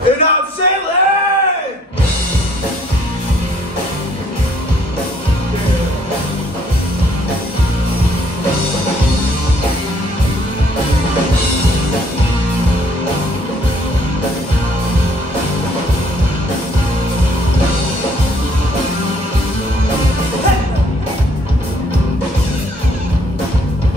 And I'm sailing!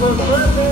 Suck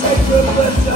take the best,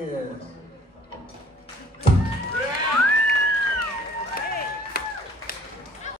Yeah.